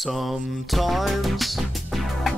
Sometimes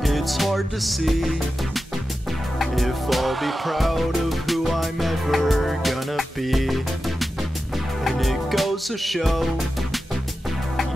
it's hard to see if I'll be proud of who I'm ever gonna be. And it goes to show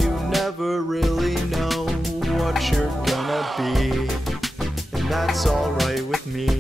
you never really know what you're gonna be. And that's alright with me.